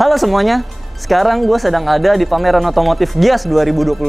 Halo semuanya, sekarang gue sedang ada di pameran otomotif Gias 2022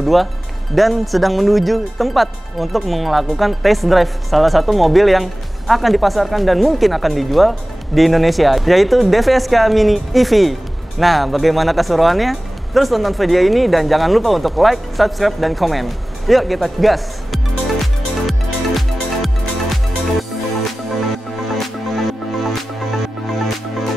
dan sedang menuju tempat untuk melakukan test drive salah satu mobil yang akan dipasarkan dan mungkin akan dijual di Indonesia, yaitu DVSK Mini EV. Nah, bagaimana keseruannya? Terus tonton video ini dan jangan lupa untuk like, subscribe, dan komen. Yuk kita gas!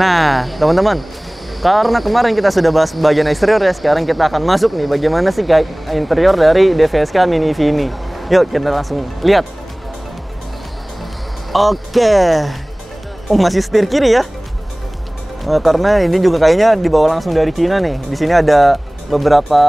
Nah, teman-teman, karena kemarin kita sudah bahas bagian eksterior ya, sekarang kita akan masuk nih bagaimana sih kayak interior dari DVSK Mini EV ini. Yuk kita langsung lihat. Oke. Oh, masih setir kiri ya. Eh, karena ini juga kayaknya dibawa langsung dari Cina nih. Di sini ada beberapa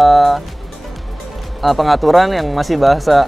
uh, pengaturan yang masih bahasa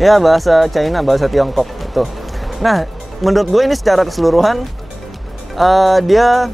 ya bahasa China, bahasa Tiongkok itu. Nah, menurut gue ini secara keseluruhan uh, dia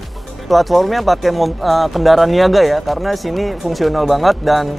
platformnya pakai uh, kendaraan niaga ya karena sini fungsional banget dan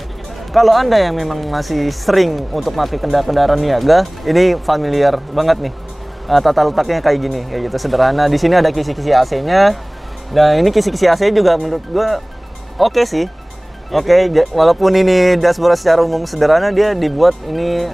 kalau anda yang memang masih sering untuk pakai kendaraan niaga ini familiar banget nih. Uh, tata letaknya kayak gini kayak gitu sederhana. Di sini ada kisi-kisi AC-nya dan ini kisi-kisi AC juga menurut gue oke okay sih. Oke okay, walaupun ini dashboard secara umum sederhana dia dibuat ini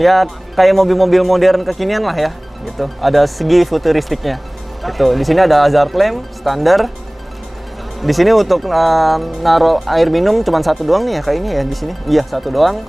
ya kayak mobil-mobil modern kekinian lah ya gitu. Ada segi futuristiknya itu di sini ada hazard lamp standar. Di sini untuk uh, naruh air minum cuma satu doang nih ya kayak ini ya di sini. Iya, satu doang.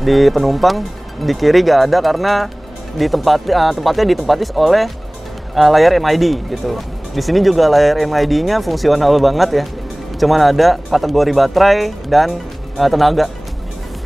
Di penumpang di kiri gak ada karena di tempat uh, tempatnya ditempati oleh uh, layar MID gitu. Di sini juga layar MID-nya fungsional banget ya. Cuman ada kategori baterai dan uh, tenaga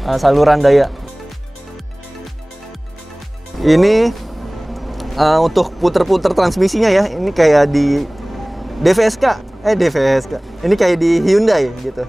uh, saluran daya. Ini uh, untuk puter-puter transmisinya ya ini kayak di DVSK eh DVSK ini kayak di Hyundai gitu.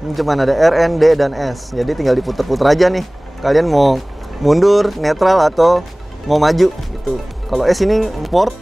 Ini cuma ada RN, D, dan S. Jadi tinggal diputer-puter aja nih. Kalian mau mundur, netral atau mau maju gitu. Kalau S ini port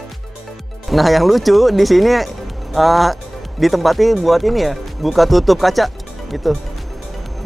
nah yang lucu di sini uh, ditempati buat ini ya buka tutup kaca gitu.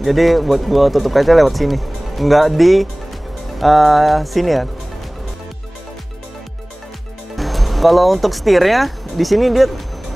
Jadi buat gua tutup kaca lewat sini. Nggak di uh, sini ya kalau untuk setirnya di sini dia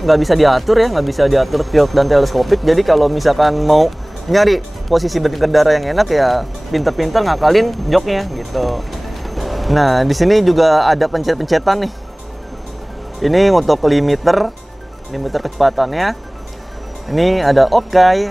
nggak bisa diatur ya, nggak bisa diatur tilt dan teleskopik. Jadi kalau misalkan mau nyari posisi berkendara yang enak ya pinter-pinter ngakalin joknya gitu. Nah di sini juga ada pencet-pencetan nih. Ini untuk limiter, limiter kecepatannya. Ini ada okai,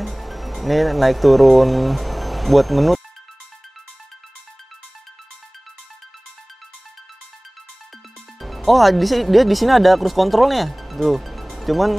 ini naik turun buat menu oh di sini dia di sini ada cruise controlnya? Tuh cuman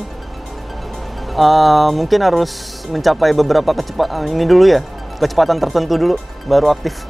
uh, mungkin harus mencapai beberapa kecepatan ini dulu ya kecepatan tertentu dulu baru aktif.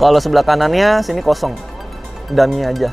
Kalau sebelah kanannya sini kosong. Dummy aja.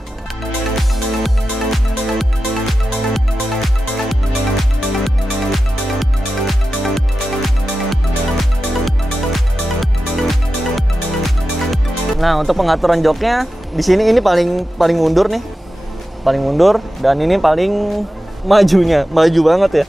Nah, untuk pengaturan joknya di sini ini paling paling mundur nih paling mundur dan ini paling majunya maju banget ya.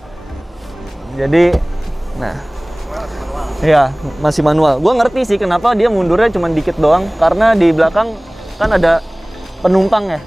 Jadi nah ya masih manual. Gue ngerti sih kenapa dia mundurnya cuma dikit doang karena di belakang kan ada penumpang ya.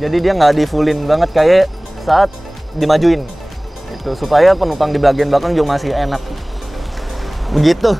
Jadi dia nggak di fullin banget kayak saat dimajuin. Itu supaya penumpang di bagian belakang juga masih enak. Begitu.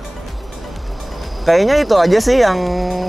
Kayaknya itu aja sih yang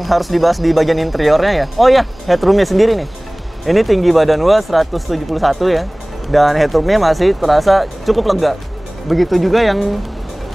harus dibahas di bagian interiornya ya. Oh ya headroomnya sendiri nih ini tinggi badan gua 171 ya. Dan headroomnya masih terasa cukup lega. Begitu juga yang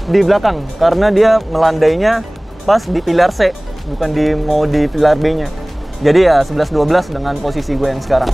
di belakang karena dia melandainya pas di pilar C, bukan di mau di pilar B-nya. Jadi ya 11 12 dengan posisi gue yang sekarang.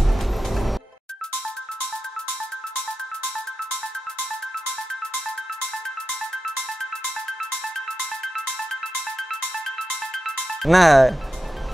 Nah,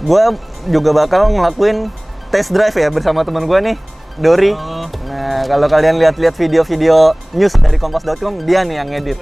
gue juga bakal ngelakuin test drive ya bersama teman gue nih, Dori. Oh. Nah, kalau kalian lihat-lihat video-video news dari kompas.com, dia nih yang ngedit.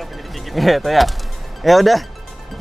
Gitu ya. Ya udah,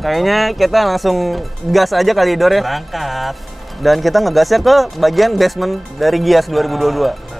kayaknya kita langsung gas aja kali Dor ya. Berangkat. Dan kita ngegasnya ke bagian basement dari Gias 2022. Nah,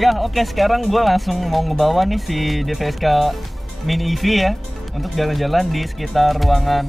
Ya oke okay, sekarang gue langsung mau ngebawa nih si DVSK mini EV ya untuk jalan-jalan di sekitar ruangan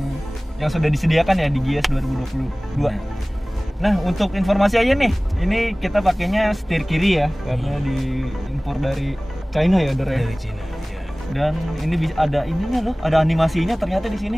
yang sudah disediakan ya di GIAS 2022. Nah, Nah, untuk informasi aja nih, ini kita pakainya setir kiri ya, karena diimpor dari China ya, ya. dari Cina. Ya. Dan ini bisa ada ininya loh, ada animasinya ternyata di sini.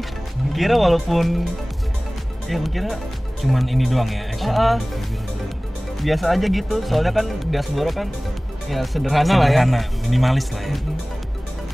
Kira walaupun ya kira Cuman ini doang ya action. Ah, ah. biasa aja gitu, soalnya kan dashboard kan ya sederhana, lah ya. Sederhana, minimalis lah ya. Mm-mm.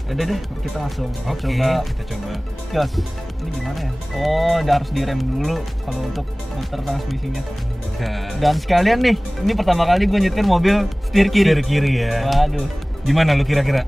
Udah deh, kita langsung Oke, coba kita coba. gas. Ini gimana ya? Oh, dia harus direm dulu kalau untuk muter transmisinya. Buka. Dan sekalian nih, ini pertama kali gue nyetir mobil setir kiri. Kiri kiri ya. Waduh, Gimana lu kira-kira?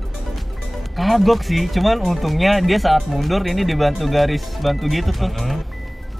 kagok sih. Cuman untungnya dia saat mundur ini dibantu garis bantu gitu tuh. Heeh.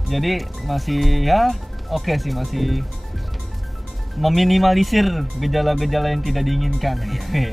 Jadi masih ya oke sih masih meminimalisir gejala-gejala yang tidak diinginkan. Iya.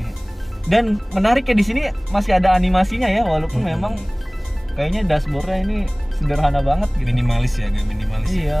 Dan menariknya di sini masih ada animasinya ya, walaupun Mm-mm. memang kayaknya dashboardnya ini sederhana banget gitu. Minimalis ya, agak minimalis. ya. Iya.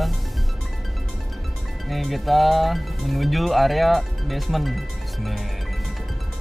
Nih kita menuju area basement. Basement.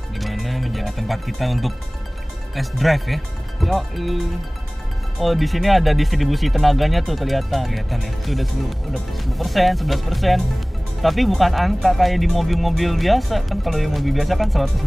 Di mana menjadi tempat kita untuk test drive ya. Yo, Oh, di sini ada distribusi tenaganya tuh kelihatan. Kelihatan ya. Sudah 10 udah 10%, 11%. Tapi bukan angka kayak di mobil-mobil biasa. Kan kalau di mobil biasa kan 120,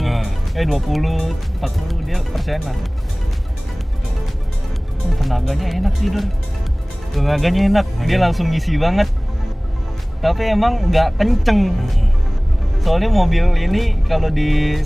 Heeh. eh 20, 40 dia persenan. Tuh. Oh, tenaganya enak sih, Dor. Tenaganya enak. Dia langsung ngisi banget. Tapi emang nggak kenceng. Mm-mm. soalnya mobil ini kalau di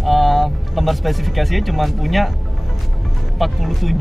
uh, lembar spesifikasinya cuma punya 47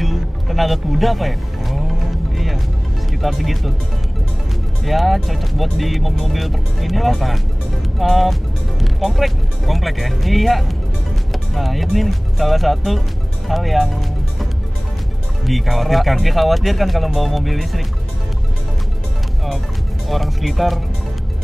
tenaga kuda apa ya Oh. iya sekitar segitu ya cocok buat di mobil-mobil inilah Perkotaan. uh, komplek Komplek ya. iya nah ini nih salah satu hal yang Dikhawatirkan. dikhawatirkan kalau bawa mobil listrik Uh, orang sekitar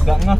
nggak ngeh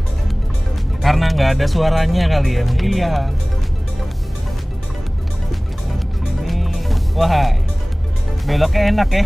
Karena nggak ada suaranya kali ya mungkin. Iya. Sini, wah, beloknya enak ya.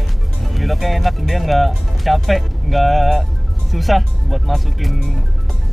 Beloknya enak, dia nggak capek, nggak susah buat masukin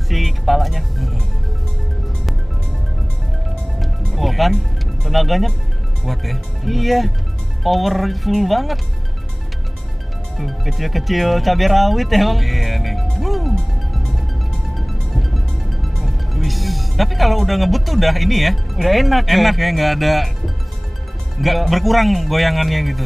si kepalanya. Mm-mm. Wah kan, tenaganya Kuat ya. iya, powerful banget. Tuh, kecil-kecil cabai rawit emang. Iya nih. Wis. Tapi kalau udah ngebut tuh udah ini ya, Udah enak. enak ya nggak ada nggak Nggak. berkurang goyangannya gitu.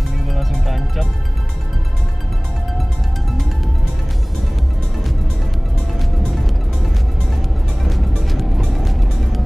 Ini gue langsung tancap.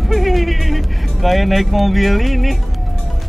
Kayak naik mobil ini,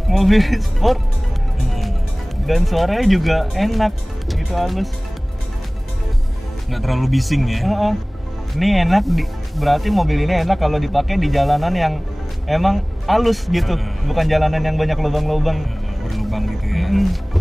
mobil sport Mm-mm. dan suaranya juga enak, gitu halus. Nggak terlalu bising ya. Heeh. Ini enak, di, berarti mobil ini enak kalau dipakai di jalanan yang emang halus gitu, Heeh. bukan jalanan yang banyak lubang-lubang. Berlubang gitu ya.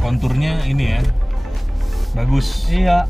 Konturnya ini ya. Bagus. Iya,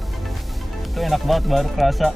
itu enak banget baru kerasa.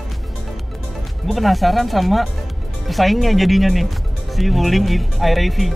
Gue penasaran sama pesaingnya jadinya nih si Wuling Hmm. Air AV.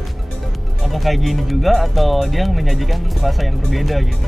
Apa kayak gini juga atau dia menyajikan rasa yang berbeda gitu?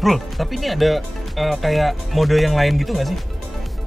Rul, tapi ini ada eh, kayak mode yang lain gitu nggak sih?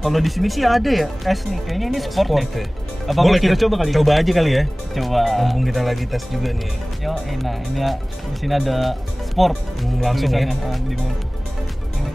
Kalau di sini sih ada ya S nih, kayaknya ini sport, deh. ya. Apa boleh kita coba kali? Coba aja kali ya. Coba. Mumpung kita lagi tes juga nih. Yo, nah ini ya, di sini ada sport. Hmm, langsung ya. tulisannya, ah, di.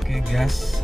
Oke, gas.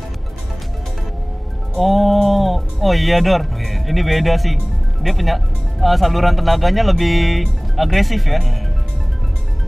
Oh, oh iya Dor. Oh, iya. Ini beda sih. Dia punya uh, saluran tenaganya lebih agresif ya. Hmm.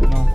Nah,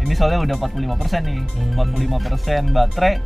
ini soalnya udah 45% nih. Hmm. 45% baterai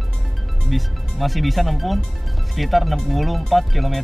bis- masih bisa nempuh sekitar 64 km.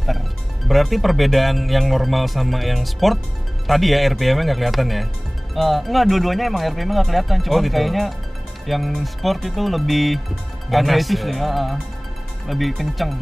Berarti perbedaan yang normal sama yang sport tadi ya RPM-nya nggak kelihatan ya? Eh, enggak, dua-duanya emang RPM nggak kelihatan, cuma Oh, gitu. kayaknya yang sport itu lebih Ganas agresif ya. ya. ah. lebih kenceng.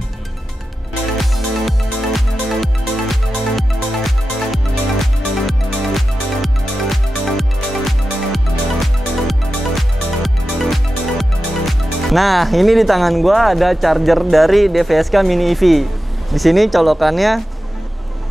Nah, ini di tangan gua ada charger dari DVSK Mini EV. Di sini colokannya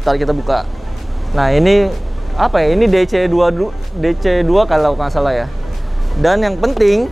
ntar kita buka. Nah, ini apa ya? Ini DC2 du- DC2 kalau nggak salah ya. Dan yang penting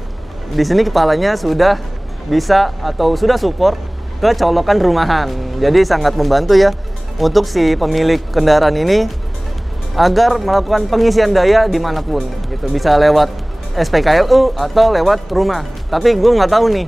di sini kepalanya sudah bisa atau sudah support ke colokan rumahan. Jadi sangat membantu ya untuk si pemilik kendaraan ini agar melakukan pengisian daya di mana pun gitu bisa lewat SPKLU atau lewat rumah. Tapi gue nggak tahu nih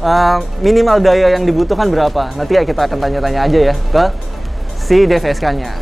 uh, minimal daya yang dibutuhkan berapa. Nanti ya kita akan tanya-tanya aja ya ke si DVSK nya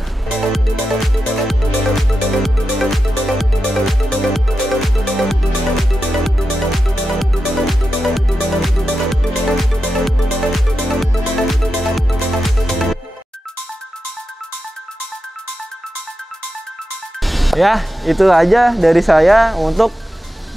Ya, itu aja dari saya untuk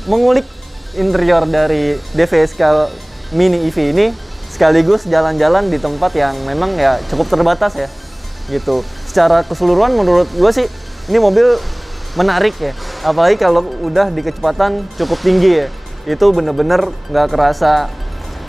mengulik interior dari DVSK Mini EV ini sekaligus jalan-jalan di tempat yang memang ya cukup terbatas ya gitu. Secara keseluruhan menurut gue sih ini mobil menarik ya. Apalagi kalau udah di kecepatan cukup tinggi ya. Itu bener-bener nggak kerasa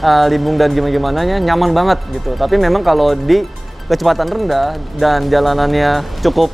uh, limbung dan gimana-gimananya nyaman banget gitu. Tapi memang kalau di kecepatan rendah dan jalanannya cukup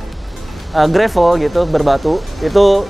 uh, gravel gitu berbatu itu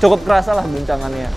cukup kerasa lah guncangannya.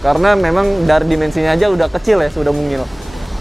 Karena memang dari dimensinya aja udah kecil ya sudah mungil.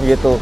Gitu.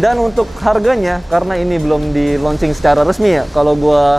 Dan untuk harganya karena ini belum di launching secara resmi ya kalau gua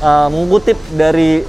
uh, mengutip dari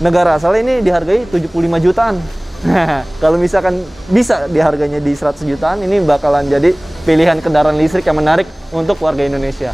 negara asal ini dihargai 75 jutaan. Kalau misalkan bisa diharganya di 100 jutaan ini bakalan jadi pilihan kendaraan listrik yang menarik untuk warga Indonesia.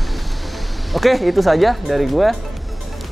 Oke itu saja dari gue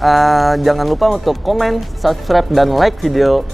Uh, jangan lupa untuk komen, subscribe, dan like video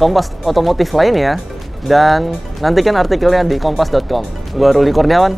Kompas Otomotif lainnya. Dan nantikan artikelnya di kompas.com. Gua Ruli Kurniawan,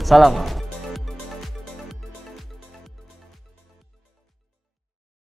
salam.